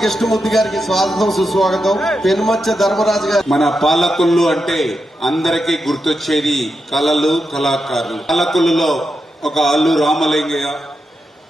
కృష్ణమూర్తి గారికి స్వాగతం సుస్వాగతం. పెనుమచ్చ ధర్మరాజు గారు. మన పాలకుళ్ళు అంటే అందరికీ గుర్తొచ్చేది కళలు కళాకారులు. పాలకుల్లో ఒక అల్లు రామలింగయ్య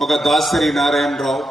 ఒక దాసరి నారాయణరావు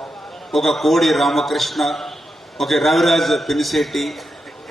ఒక కోడి రామకృష్ణ ఒక రవిరాజ్ పినిశెట్టి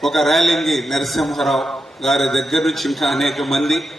ఒక రేలింగి నరసింహారావు గారి దగ్గర నుంచి ఇంకా అనేక మంది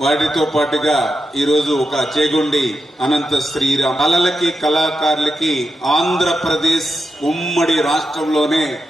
వాటితో పాటుగా ఈరోజు ఒక చేగుండి అనంత శ్రీరామ్. కళలకి కళాకారులకి ఆంధ్రప్రదేశ్ ఉమ్మడి రాష్ట్రంలోనే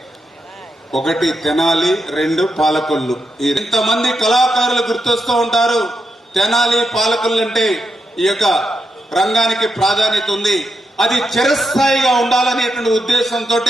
ఒకటి తెనాలి రెండు పాలకొల్లు. ఇంతమంది కళాకారులు గుర్తొస్తూ ఉంటారు? తెనాలి పాలకొల్లు అంటే ఈ యొక్క రంగానికి ప్రాధాన్యత ఉంది. అది చిరస్థాయిగా ఉండాలనేటువంటి ఉద్దేశంతో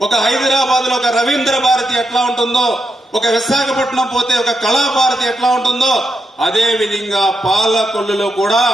ఒక హైదరాబాద్లో ఒక రవీంద్ర భారతి ఎట్లా ఉంటుందో ఒక విశాఖపట్నం పోతే ఒక కళాభారతి ఎట్లా ఉంటుందో అదే విధంగా పాలకొల్లులో కూడా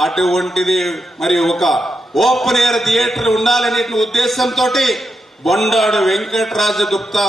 అటువంటిది మరి ఒక ఓపెన్ ఎయిర్ థియేటర్ ఉండాలనే ఉద్దేశంతో Bondadu Venkataraju Gupta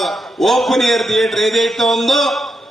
open air theatre ఏదైతే ఉందో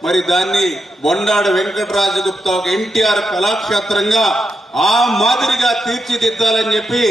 మరి దాన్ని బొండాడు వెంకటరాజు గుప్తా ఒక ఎన్టీఆర్ కళాక్షేత్రంగా ఆ మాదిరిగా తీర్చిదిద్దాలని చెప్పి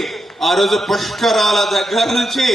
ఆ రోజు పుష్కరాల దగ్గర నుంచి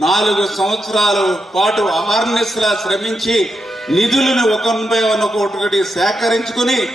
నాలుగు సంవత్సరాల పాటు అహర్నిస్లా శ్రమించి నిధులను ఒకపై ఒకటి సేకరించుకుని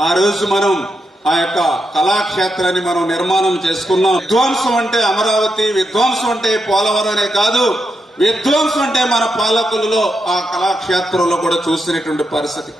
ఆ రోజు మనం ఆ యొక్క కళాక్షేత్రాన్ని మనం నిర్మాణం చేసుకున్నాం. విధ్వంసం అంటే అమరావతి విధ్వంసం అంటే పోలవరం అనే కాదు విధ్వంసం అంటే మన పాలకులలో ఆ కళాక్షేత్రంలో కూడా చూసినటువంటి పరిస్థితి.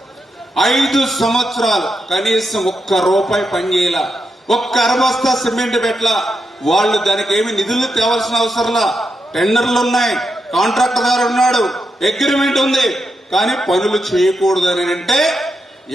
ఐదు సంవత్సరాలు కనీసం ఒక్క రూపాయి పనిచేయాల ఒక్క అరబస్తా సిమెంట్ పెట్ల వాళ్ళు దానికి ఏమి నిధులు తేవాల్సిన అవసరంలా టెండర్లు ఉన్నాయి కాంట్రాక్టర్ గారు ఉన్నాడు. అగ్రిమెంట్ ఉంది. కానీ పనులు చేయకూడదు అని అంటే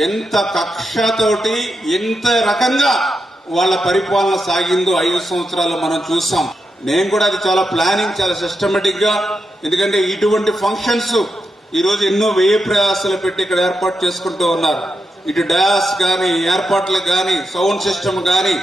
ఎంత కక్షతోటి ఎంత రకంగా వాళ్ళ పరిపాలన సాగిందో ఐదు సంవత్సరాలు మనం చూసాం. నేను కూడా అది చాలా ప్లానింగ్ చాలా సిస్టమేటిక్గా. ఎందుకంటే ఇటువంటి ఫంక్షన్స్ ఈ రోజు ఎన్నో వ్యయ ప్రయాసాలు పెట్టి ఇక్కడ ఏర్పాటు చేసుకుంటూ ఉన్నారు. ఇటు డాస్ కానీ ఏర్పాట్లు కానీ సౌండ్ సిస్టమ్ కానీ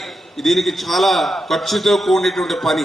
దీనికి చాలా ఖర్చుతో కూడినటువంటి పని.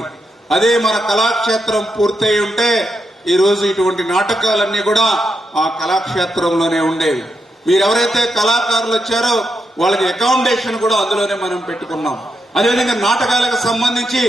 అదే మన కళాక్షేత్రం పూర్తయి ఉంటే ఈరోజు ఇటువంటి నాటకాలన్నీ కూడా ఆ కళాక్షేత్రంలోనే ఉండేవి. మీరెవరైతే కళాకారులు వచ్చారో వాళ్ళకి అకామిడేషన్ కూడా అందులోనే మనం పెట్టుకున్నాం. అదేవిధంగా నాటకాలకు సంబంధించి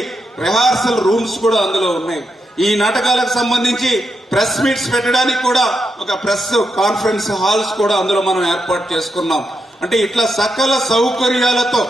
రిహార్సల్ రూమ్స్ కూడా అందులో ఉన్నాయి. ఈ నాటకాలకు సంబంధించి ప్రెస్ మీట్స్ పెట్టడానికి కూడా ఒక ప్రెస్ కాన్ఫరెన్స్ హాల్స్ కూడా అందులో మనం ఏర్పాటు చేసుకున్నాం. అంటే ఇట్లా సకల సౌకర్యాలతో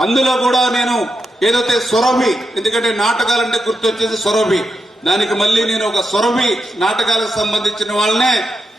అందులో కూడా నేను ఏదైతే సొరభి ఎందుకంటే నాటకాలంటే గుర్తొచ్చేది సొరభి దానికి మళ్ళీ నేను ఒక సొరభి నాటకాలకు సంబంధించిన వాళ్ళనే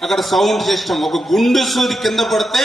అక్కడ సౌండ్ సిస్టమ్ ఒక గుండు సూది కింద పడితే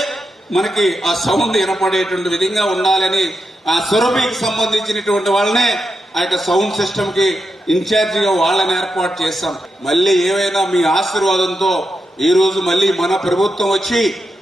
మనకి ఆ సౌండ్ వినపడేటువంటి విధంగా ఉండాలని ఆ సొరభికి సంబంధించినటువంటి వాళ్ళనే ఆ యొక్క సౌండ్ సిస్టమ్కి ఇన్ఛార్జిగా వాళ్ళని ఏర్పాటు చేశాం. మళ్ళీ ఏవైనా మీ ఆశీర్వాదంతో ఈ రోజు మళ్ళీ మన ప్రభుత్వం వచ్చి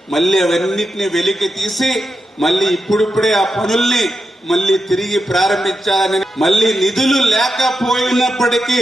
మళ్ళీ అవన్నిటిని వెలికి తీసి మళ్ళీ ఇప్పుడిప్పుడే ఆ పనుల్ని మళ్ళీ తిరిగి ప్రారంభించాలని మళ్ళీ నిధులు లేకపోయినప్పటికీ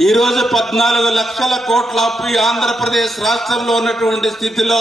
ఈ రోజు పద్నాలుగు లక్షల కోట్ల అప్పు ఆంధ్రప్రదేశ్ రాష్ట్రంలో ఉన్నటువంటి స్థితిలో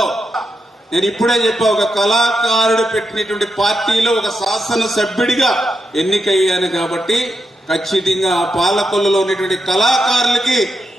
నేను ఇప్పుడే చెప్పా ఒక కళాకారుడు పెట్టినటువంటి పార్టీలో ఒక శాసన సభ్యుడిగా ఎన్నికయ్యాను కాబట్టి ఖచ్చితంగా ఆ పాలకొల్లులో ఉన్నటువంటి కళాకారులకి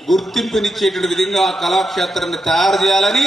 గుర్తింపునిచ్చేటువంటి విధంగా ఆ కళాక్షేత్రాన్ని తయారు చేయాలని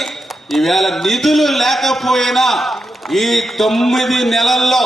ఈవేళ నిధులు లేకపోయినా ఈ తొమ్మిది నెలల్లో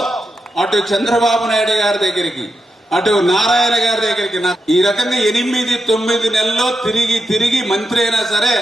అటు చంద్రబాబు నాయుడు గారి దగ్గరికి అటు నారాయణ గారి దగ్గరికి ఈ రకంగా ఎనిమిది తొమ్మిది నెలల్లో తిరిగి తిరిగి మంత్రి అయినా సరే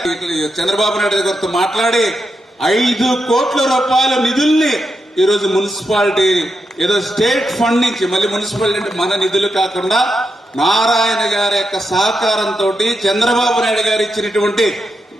చంద్రబాబు నాయుడు గారితో మాట్లాడి ఐదు కోట్ల రూపాయల నిధుల్ని ఈరోజు మున్సిపాలిటీ ఏదో స్టేట్ ఫండ్ నుంచి మళ్ళీ మున్సిపాలిటీ అంటే మన నిధులు కాకుండా నారాయణ గారి యొక్క సహకారంతో చంద్రబాబు నాయుడు గారు ఇచ్చినటువంటి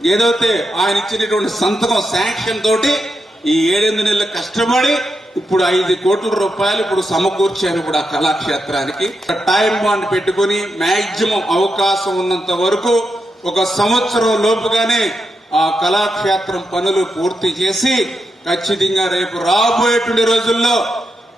ఏదైతే ఆయన ఇచ్చినటువంటి సంతకం శాంక్షన్ తోటి ఈ ఏడెనిమిది నెలలు కష్టపడి ఇప్పుడు ఐదు కోట్ల రూపాయలు ఇప్పుడు సమకూర్చారు ఇప్పుడు ఆ కళాక్షేత్రానికి. టైం బాండ్ పెట్టుకుని మాక్సిమం అవకాశం ఉన్నంత వరకు ఒక సంవత్సరం లోపుగానే ఆ కళాక్షేత్రం పనులు పూర్తి చేసి ఖచ్చితంగా రేపు రాబోయేటువంటి రోజుల్లో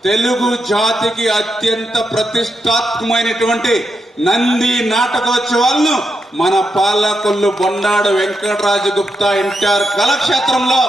తెలుగు జాతికి అత్యంత ప్రతిష్టాత్మకమైనటువంటి నంది నాటకోత్సవాలను మన పాలకొల్లు బొండాడు వెంకటరాజు గుప్తా ఎన్టీఆర్ కళాక్షేత్రంలో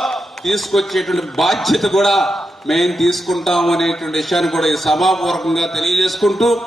తీసుకొచ్చేటువంటి బాధ్యత కూడా మేము తీసుకుంటాం అనేటువంటి విషయాన్ని కూడా ఈ సభాపూర్వకంగా తెలియజేసుకుంటూ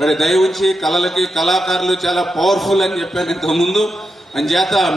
మరి దయవుంచి కళలకి కళాకారులు చాలా పవర్ఫుల్ అని చెప్పాను ఇంతకు ముందు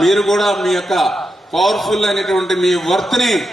మీరు కూడా మీ యొక్క పవర్ఫుల్ అనేటువంటి మీ వర్త్ని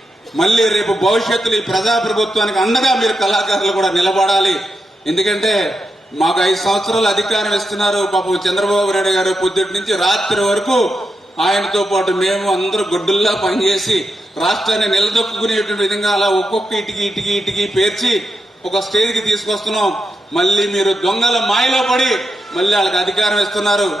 మళ్ళీ రేపు భవిష్యత్తులో ఈ ప్రజా ప్రభుత్వానికి అండగా మీరు కళాకారులు కూడా నిలబడాలి. ఎందుకంటే మాకు ఐదు సంవత్సరాలు అధికారం ఇస్తున్నారు. పాపం చంద్రబాబు నాయుడు గారు పొద్దుటి నుంచి రాత్రి వరకు ఆయనతో పాటు మేము అందరూ గొడ్డుల్లా పనిచేసి రాష్ట్రాన్ని నిలదొక్కునేటువంటి విధంగా అలా ఒక్కొక్క ఇటుకి ఇటుకి ఇటుకి పేర్చి ఒక స్టేజ్కి తీసుకొస్తున్నాం. మళ్ళీ మీరు దొంగల మాయలో పడి మళ్ళీ వాళ్ళకి అధికారం ఇస్తున్నారు.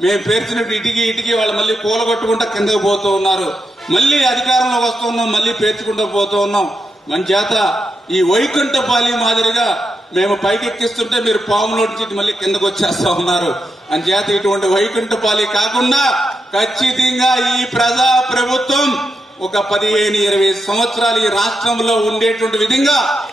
మేము పేర్చినట్టు ఇటుకి ఇటుకి వాళ్ళు మళ్ళీ కూలగొట్టుకుంటా కిందకు పోతూ ఉన్నారు. మళ్ళీ అధికారంలోకి వస్తున్నాం మళ్ళీ పేర్చుకుంటూ పోతూ ఉన్నాం. మన చేత ఈ వైకుంఠపాలి మాదిరిగా మేము పైకెక్కిస్తుంటే మీరు పాములో నుంచి మళ్ళీ కిందకు వచ్చేస్తా ఉన్నారు. అని చేత ఇటువంటి వైకుంఠపాలి కాకుండా ఖచ్చితంగా ఈ ప్రజా ప్రభుత్వం ఒక పదిహేను ఇరవై సంవత్సరాలు ఈ రాష్ట్రంలో ఉండేటువంటి విధంగా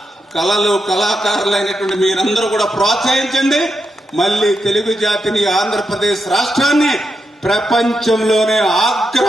కళలు కళాకారులైనటువంటి మీరందరూ కూడా ప్రోత్సహించండి. మళ్ళీ తెలుగు జాతిని ఆంధ్రప్రదేశ్ రాష్ట్రాన్ని ప్రపంచంలోనే ఆగ్ర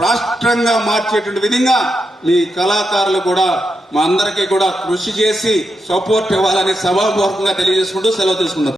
రాష్ట్రంగా మార్చేటువంటి విధంగా మీ కళాకారులు కూడా మా అందరికీ కూడా కృషి చేసి సపోర్ట్ ఇవ్వాలని సభాపూర్వకంగా తెలియజేసుకుంటూ సెలవు తీసుకుంటాం